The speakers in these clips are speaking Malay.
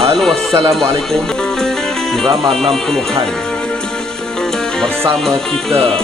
Halo Assalamualaikum. Irama 60-an Bersama kita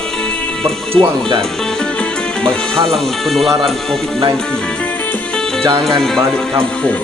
berjuang dan menghalang penularan COVID-19 Jangan balik kampung.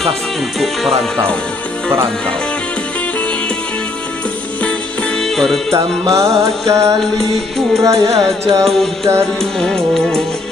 Khas untuk perantau-perantau Pertama kali ku raya jauh darimu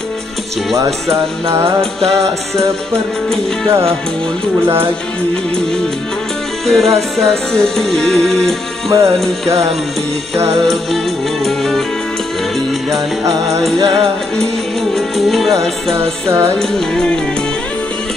Suasana tak seperti dahulu lagi. Terasa sedih menikam di kalbu. Keringan ayah ibu ku rasa sayu.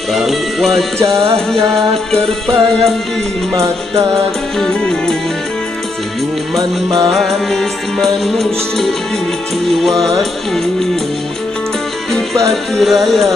Raut wajahnya terbayang di mataku. Senyuman manis menusuk di jiwaku pagi raya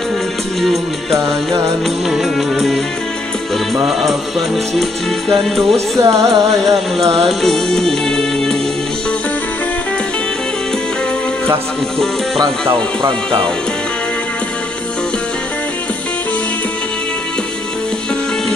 ku cium tanganmu. Bermaafkan sucikan dosa yang lalu. Khas untuk perantau-perantau.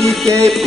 IKP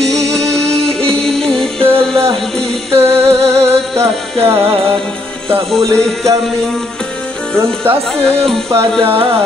ini telah ditetapkan. Tak boleh kami rentas sempadan.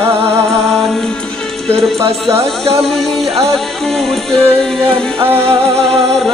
Terpaksa kami aku dengan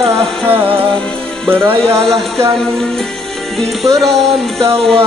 arahan. Berayalah kami di perantauan.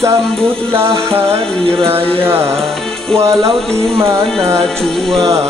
Sambutlah hari raya walau di mana jua.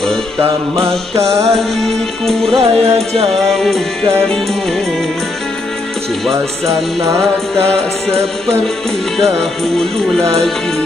Pertama kali ku raya jauh darimu Suasana tak seperti dahulu lagi.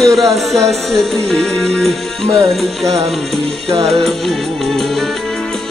Terasa sedih menikam di kalbu.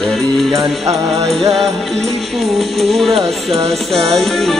Teringan ayah ibu ku rasa sayu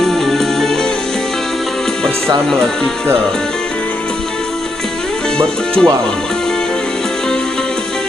Bersama kita berjuang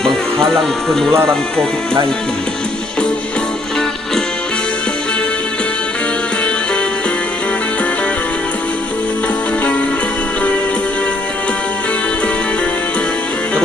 Menghalang penularan COVID-19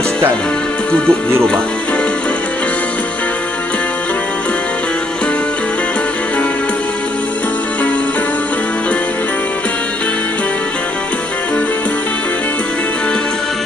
teruskan duduk di rumah.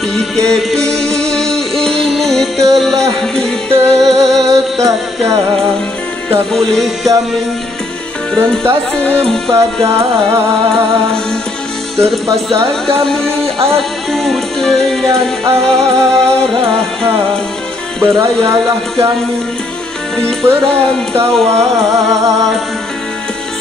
PKP ini telah ditetapkan Tak boleh kami rentas sempadan Terpaksa kami aku dengan arahan Berayalah kami di perantauan.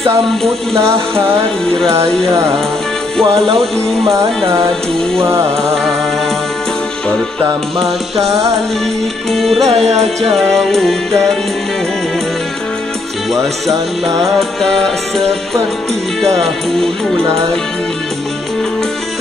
Sambutlah hari raya walau di mana jua Pertama kali ku raya jauh darimu. Suasana tak seperti dahulu lagi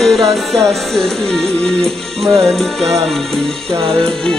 terasa sedih menikam di kalbu.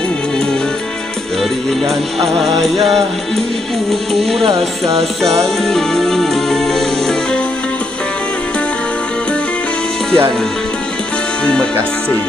Keringan ayah ibu ku rasa sayu Sekian, terima kasih.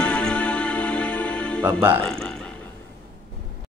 Bye-bye